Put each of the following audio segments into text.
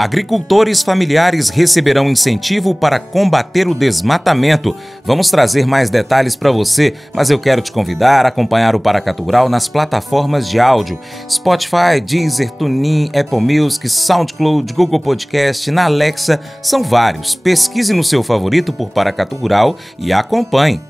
Agricultores familiares receberão incentivo para combater o desmatamento. Vamos trazer mais detalhes para você, mas eu quero te convidar a acompanhar o Paracatu Rural nas plataformas de áudio: Spotify, Deezer, TuneIn, Apple Music, SoundCloud, Google Podcast, na Alexa, são vários. Pesquise no seu favorito por Paracatu Rural e acompanhe.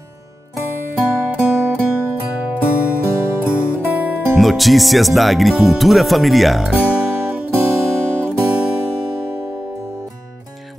Notícias da agricultura familiar.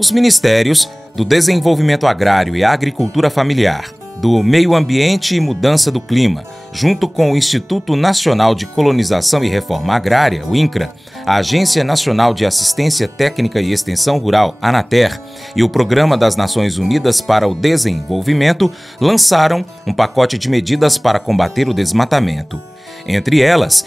Os ministérios do Desenvolvimento Agrário e Agricultura Familiar, do Meio Ambiente e Mudança do Clima, junto com o Instituto Nacional de Colonização e Reforma Agrária, o INCRA, a Agência Nacional de Assistência Técnica e Extensão Rural, ANATER, e o Programa das Nações Unidas para o Desenvolvimento lançaram um pacote de medidas para combater o desmatamento. Entre elas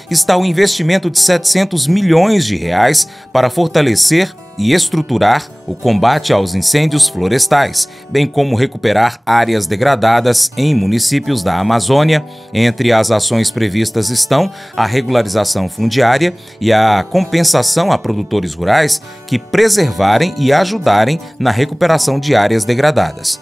está o investimento de 700 milhões de reais para fortalecer e estruturar o combate aos incêndios florestais, bem como recuperar áreas degradadas em municípios da Amazônia. Entre as ações previstas estão a regularização fundiária e a compensação a produtores rurais que preservarem e ajudarem na recuperação de áreas degradadas.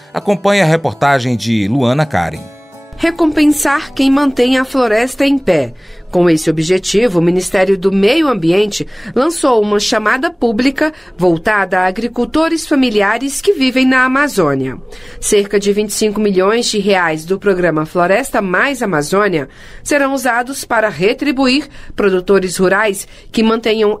Acompanhe a reportagem de Luana Karen recompensar quem mantém a floresta em pé. Com esse objetivo, o Ministério do Meio Ambiente lançou uma chamada pública voltada a agricultores familiares que vivem na Amazônia. Cerca de 25 milhões de reais do programa Floresta Mais Amazônia serão usados para retribuir produtores rurais que mantenham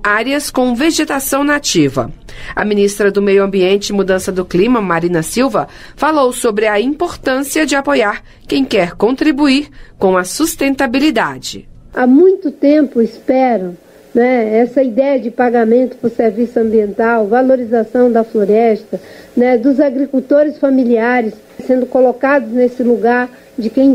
áreas com vegetação nativa. A ministra do Meio Ambiente e Mudança do Clima, Marina Silva, falou sobre a importância de apoiar quem quer contribuir com a sustentabilidade. Há muito tempo espero né, essa ideia de pagamento por serviço ambiental, valorização da floresta, né, dos agricultores familiares sendo colocados nesse lugar de quem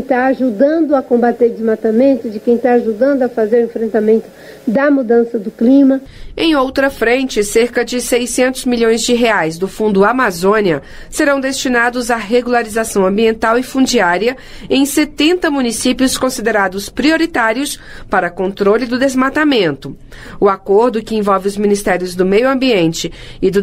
está ajudando a combater desmatamento, de quem está ajudando a fazer o enfrentamento da mudança do clima. Em outra frente, cerca de 600 milhões de reais do Fundo Amazônia serão destinados à regularização ambiental e fundiária em 70 municípios considerados prioritários para controle do desmatamento. O acordo, que envolve os Ministérios do Meio Ambiente e do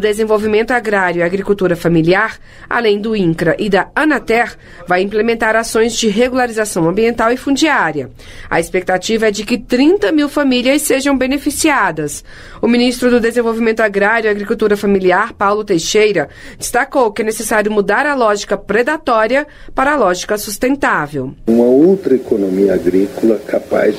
Desenvolvimento Agrário e Agricultura Familiar, além do INCRA e da ANATER, vai implementar ações de regularização ambiental e fundiária. A expectativa é de que 30 mil famílias sejam beneficiadas. O ministro do Desenvolvimento Agrário e Agricultura Familiar, Paulo Teixeira, destacou que é necessário mudar a lógica predatória para a lógica sustentável. Uma outra economia agrícola capaz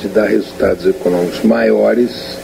de dar resultados econômicos maiores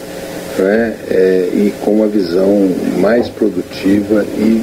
né, é, e com uma visão mais produtiva e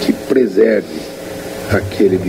que preserve aquele.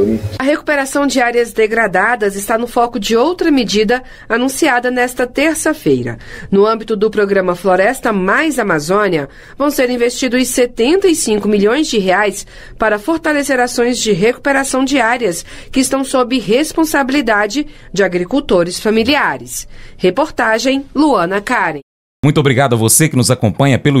A recuperação de áreas degradadas está no foco de outra medida anunciada nesta terça-feira. No âmbito do programa Floresta Mais Amazônia, vão ser investidos 75 milhões de reais para fortalecer ações de recuperação de áreas que estão sob responsabilidade de agricultores familiares. Reportagem Luana Karen. Muito obrigado a você que nos acompanha pelo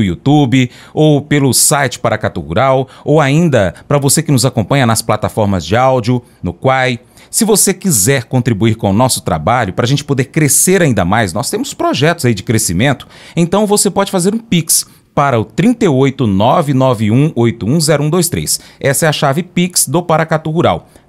YouTube ou pelo site Paracatu Rural ou ainda para você que nos acompanha nas plataformas de áudio, no Quai. Se você quiser contribuir com o nosso trabalho para a gente poder crescer ainda mais, nós temos projetos aí de crescimento, então você pode fazer um Pix para o 38991810123. Essa é a chave Pix do Paracatu Rural.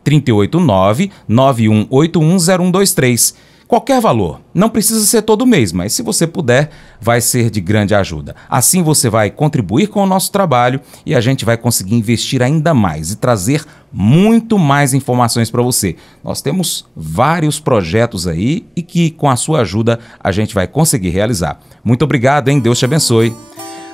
38991810123 qualquer valor. Não precisa ser todo mês, mas se você puder, vai ser de grande ajuda. Assim você vai contribuir com o nosso trabalho e a gente vai conseguir investir ainda mais e trazer muito mais informações para você. Nós temos vários projetos aí e que com a sua ajuda a gente vai conseguir realizar. Muito obrigado, hein? Deus te abençoe.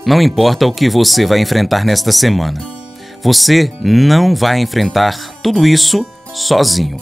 Não importa o que você vai enfrentar nesta semana. Você não vai enfrentar tudo isso sozinho.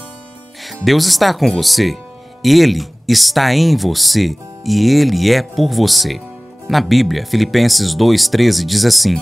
Deus está com você ele está em você e ele é por você. Na Bíblia, Filipenses 2,13 diz assim: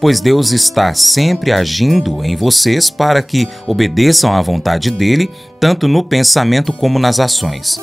Pois Deus está sempre agindo em vocês para que obedeçam à vontade dele, tanto no pensamento como nas ações.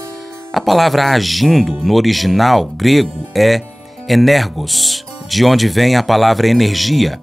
A palavra agindo no original grego é energos, de onde vem a palavra energia.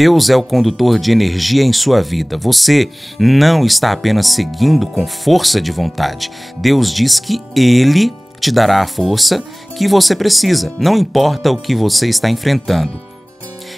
Deus é o condutor de energia em sua vida. Você não está apenas seguindo com força de vontade. Deus diz que Ele te dará a força que você precisa, não importa o que você está enfrentando.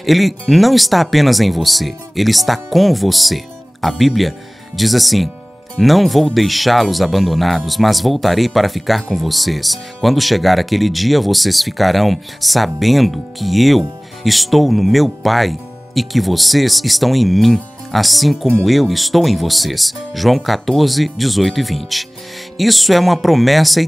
Ele não está apenas em você, ele está com você. A Bíblia diz assim: Não vou deixá-los abandonados, mas voltarei para ficar com vocês. Quando chegar aquele dia, vocês ficarão sabendo que eu estou no meu Pai e que vocês estão em mim, assim como eu estou em vocês. João 14, 18 e 20. Isso é uma promessa e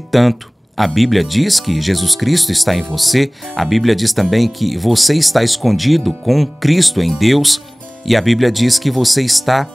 tanto. A Bíblia diz que Jesus Cristo está em você, a Bíblia diz também que você está escondido com Cristo em Deus, e a Bíblia diz que você está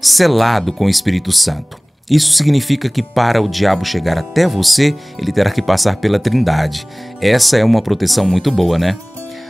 selado com o Espírito Santo. Isso significa que para o diabo chegar até você, ele terá que passar pela Trindade. Essa é uma proteção muito boa, né?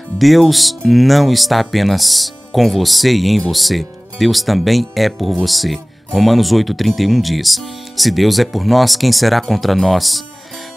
Deus não está apenas com você e em você, Deus também é por você. Romanos 8,31 diz: Se Deus é por nós, quem será contra nós?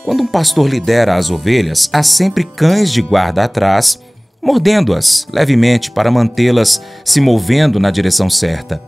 Quando um pastor lidera as ovelhas, há sempre cães de guarda atrás, mordendo-as levemente para mantê-las se movendo na direção certa.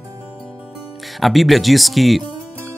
A Bíblia diz que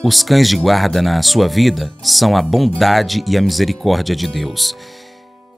os cães de guarda na sua vida são a bondade e a misericórdia de Deus.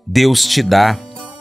Deus te dá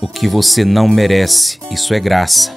o que você não merece, isso é graça.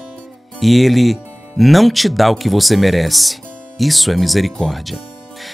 E Ele não te dá o que você merece, isso é misericórdia.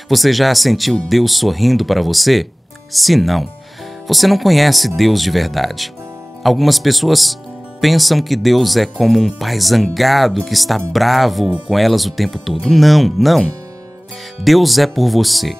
Você já sentiu Deus sorrindo para você? Se não, você não conhece Deus de verdade. Algumas pessoas pensam que Deus é como um pai zangado que está bravo com elas o tempo todo. Não, não. Deus é por você.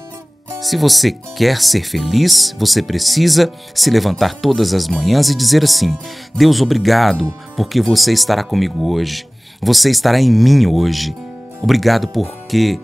Se você quer ser feliz, você precisa se levantar todas as manhãs e dizer assim: Deus, obrigado, porque você estará comigo hoje. Você estará em mim hoje. Obrigado porque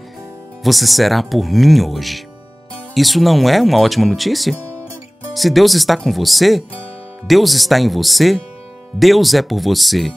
você será por mim hoje. Isso não é uma ótima notícia? Se Deus está com você, Deus está em você, Deus é por você,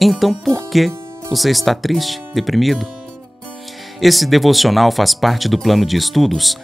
então por que você está triste, deprimido? Esse devocional faz parte do plano de estudos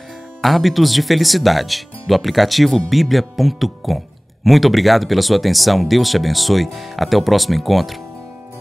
Hábitos de Felicidade, do aplicativo bíblia.com. Muito obrigado pela sua atenção, Deus te abençoe. Até o próximo encontro.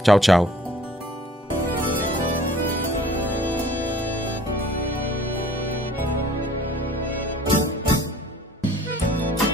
Tchau, tchau.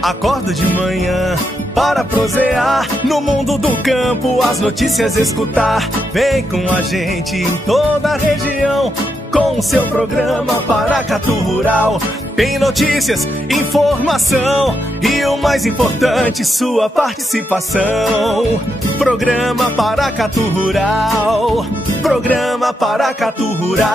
Acordo de manhã para prosear no mundo do campo, as notícias escutar. Vem com a gente em toda a região com o seu programa Paracatu Rural. Tem notícias, informação e o mais importante, sua participação. Programa Paracatu Rural. Programa Paracatu Rural.